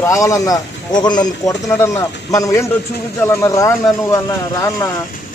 నువ్వు రావాలన్నా ఒకడు నన్ను కొడుతున్నాడన్నా మనం ఏంటో చూపించాలన్నా రా అన్నా నువ్వు అన్న రా అన్నా.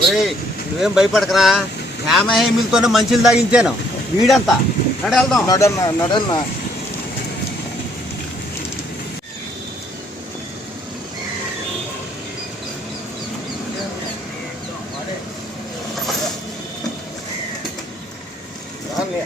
ఒరేయ్ నువ్వేం భయపడకరా? హేమ హేమిలతోనే మంచిలు తాగించాను. వీడంతా. నడు వెళ్దాం నడన్నా నడన్నా. రాని.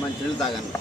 మంచినీళ్ళు తాగండి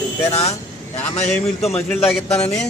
చెప్పానా? యామ హేమిలతో మంచినీళ్ళు తాగిస్తానని?